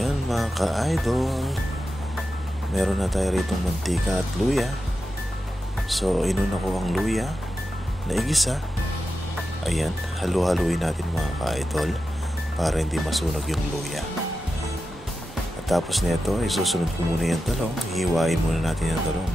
mga ka-idol. Meron na tayo rito mantika at luya. So, inuna ko ang luya na igisa. Ayan, halu-haluin natin mga ka-idol para hindi masunog yung luya. At tapos nito, isusunod ko muna yung talong. Hiwain muna natin yung talong.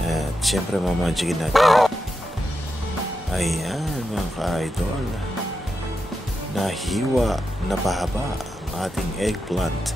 At syempre mamagigin natin. Ayan mga ka-idol. Nahiwa na pahaba ang ating eggplant.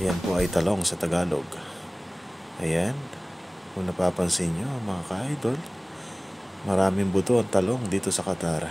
Ayan po ay talong sa Tagalog. Ayan. Kung napapansin nyo mga ka-idol, maraming buto ang talong dito sa Qatar.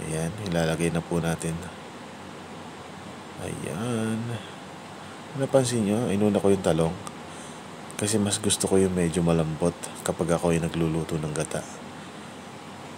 Ayan, ilalagay na po natin. Ayan. Kung napansin nyo, inuna ko yung talong. Kasi mas gusto ko yung medyo malambot kapag ako ay nagluluto ng gata.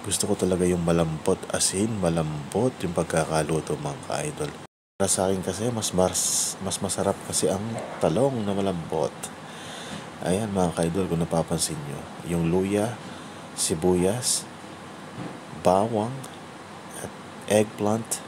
Gusto ko talaga yung malambot as in malambot yung pagkakaluto mga ka-idol. Para sa akin kasi mas, mas, mas masarap kasi ang talong na malambot. Ayan mga ka-idol kung napapansin nyo. Yung luya, sibuyas, bawang, at eggplant,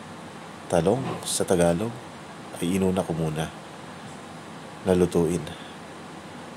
talong sa Tagalog ay inuna ko muna nalutuin.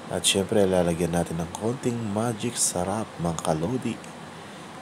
At syempre, lalagyan natin ng konting magic sarap, mga kalodi.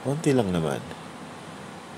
Konti lang naman.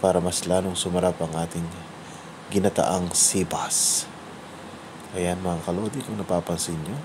Para mas lalong sumarap ang ating ginataang sibas. Ayan mga kalodi, kung napapansin nyo.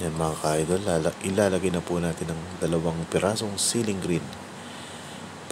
Yan mga ka-idol, ilalagay na po natin ng dalawang pirasong ceiling green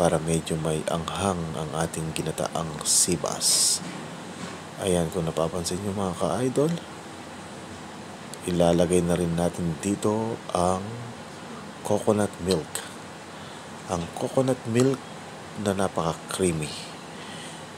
para medyo may anghang ang ating ginataang sibas. Ayan, kung napapansin nyo mga ka-idol, ilalagay na rin natin dito ang coconut milk. Ang coconut milk na napaka-creamy.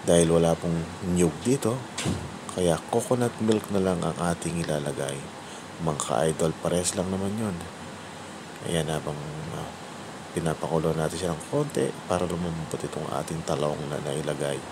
Dahil wala pong nyug dito, kaya coconut milk na lang ang ating ilalagay. Mga ka-idol, pares lang naman yun. Ayan, habang uh, pinapakulo natin siya ng konti para lumambot itong ating talong na nailagay.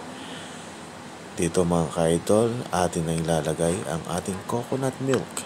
Dito mga ka-idol, atin na ilalagay ang ating coconut milk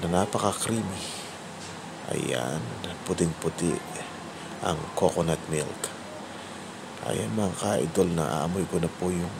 na napaka-creamy. Ayan, puting-puti ang coconut milk. Ayan mga ka-idol, naamoy ko na po yung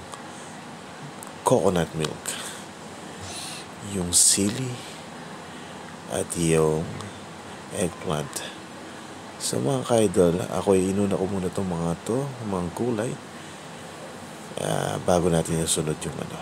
coconut milk. Yung sili at yung eggplant. So mga ka-idol, ako inuna ko muna itong mga to, mga gulay, uh, bago natin yung sunod yung ano,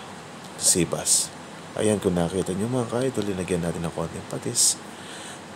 sibas. Ayan kung nakita nyo mga ka-idol, linagyan natin ng konting patis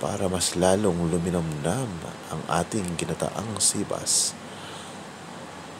para mas lalong luminamnam ang ating ginataang sibas.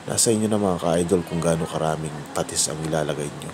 Nasa inyo na mga ka-idol kung gaano karaming patis ang ilalagay nyo.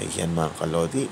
Ayan mga kalodi,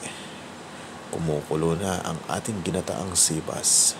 kumukulo na ang ating ginataang sibas.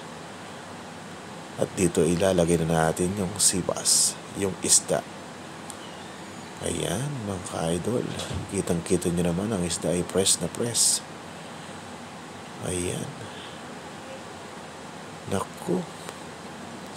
At dito ilalagay na natin yung sibas, yung isda Ayan, mga ka-idol. Kitang-kita nyo naman, ang isda ay press na press. Ayan. Naku.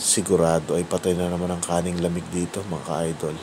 Sigurado ay patay na naman ang kaning lamig dito, mga ka-idol.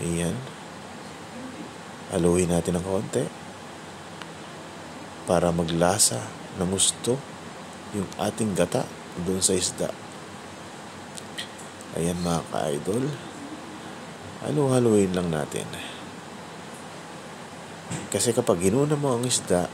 Ayan. Haluin natin ng konti para maglasa ng gusto yung ating gata doon sa isda. Ayan mga ka-idol. Halo-haloin lang natin. Kasi kapag ginuna mo ang isda,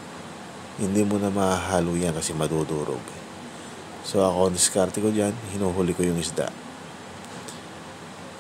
hindi mo na mahalo yan kasi madudurog. So ako, ang diskarte ko dyan, hinuhuli ko yung isda.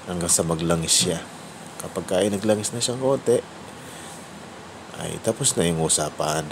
Hanggang sa maglangis siya. Kapag kain naglangis na siyang konti, ay tapos na yung usapan.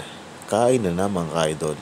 Kain na naman ka-idol.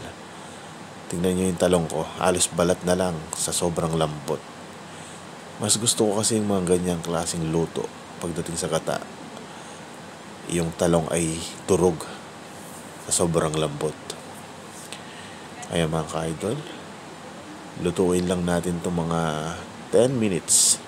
Tingnan nyo yung talong ko, alis balat na lang sa sobrang lambot. Mas gusto ko kasi yung mga ganyang klaseng luto pagdating sa kata. Yung talong ay turog sa sobrang lambot. Ayan mga ka-idol. Lutuin lang natin itong mga 10 minutes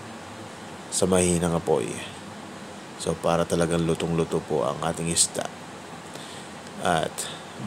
sa mahinang apoy. So para talagang lutong-luto po ang ating isda. At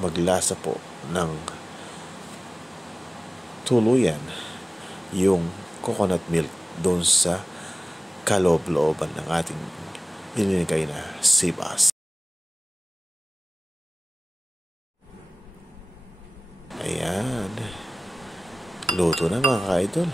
maglasa po ng tuluyan yung coconut milk doon sa kaloob-looban ng ating ininigay na sibas. Ayan. Luto na mga ka-idol.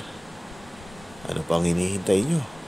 Ano pang hinihintay nyo?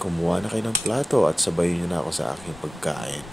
kumuha na kayo ng plato at sabayin nyo na ako sa aking pagkain.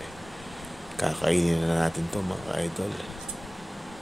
Kakainin na natin to mga idol.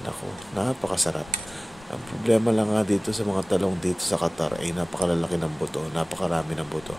Nako, napakasarap. Ang problema lang nga dito sa mga talong dito sa Qatar ay napakalalaki ng buto, napakarami ng buto.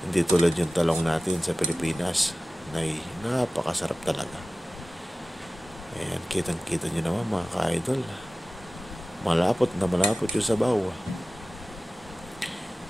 Hindi tulad yung talong natin sa Pilipinas na napakasarap talaga. Ayan, kitang-kita nyo naman mga ka-idol. Malapot na malapot yung sabaw.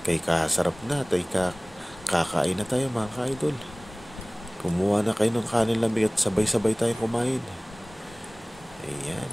Kay kasarap na, tay ka, kakain na tayo mga ka-idol. Kumuha na kayo ng kanin lamig at sabay-sabay tayong kumain. Ayan.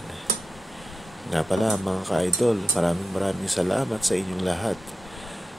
Nga pala mga ka-idol, maraming maraming salamat sa inyong lahat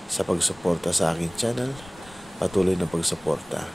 sa pagsuporta sa aking channel. Patuloy na pagsuporta.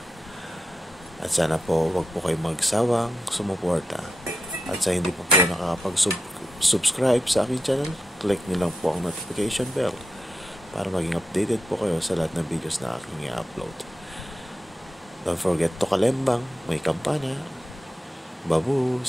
At sana po wag po kayong magsawang sumuporta. At sa hindi po po nakakapag-subscribe sa aking channel, click niyo lang po ang notification bell para maging updated po kayo sa lahat ng videos na aking i-upload. Don't forget to kalembang, may kampana. Babus!